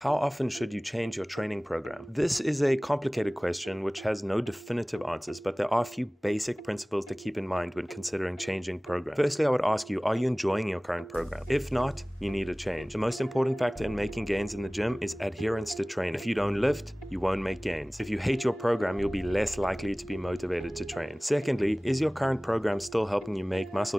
How often should you change your training program? This is a complicated question which has no definitive answers, but there are a few basic principles to keep in mind when considering changing program. Firstly, I would ask you, are you enjoying your current program? If not, you need a change. The most important factor in making gains in the gym is adherence to training. If you don't lift, you won't make gains. If you hate your program, you'll be less likely to be motivated to train. Secondly, is your current program still helping you make muscle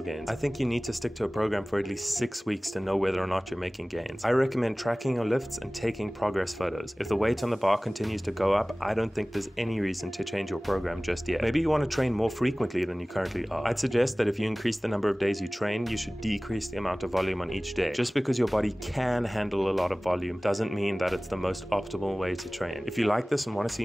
gains? I think you need to stick to a program for at least six weeks to know whether or not you're making gains. I recommend tracking your lifts and taking taking progress photos. If the weight on the bar continues to go up, I don't think there's any reason to change your program just yet. Maybe you want to train more frequently than you currently are. I'd suggest that if you increase the number of days you train, you should decrease the amount of volume on each day. Just because your body can handle a lot of volume doesn't mean that it's the most optimal way to train. If you like this and want to see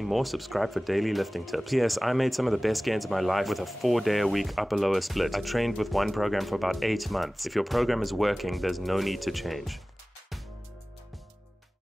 more, subscribe for daily lifting tips. P.S. I made some of the best gains of my life with a four day a week upper lower split. I trained with one program for about eight months. If your program is working, there's no need to change.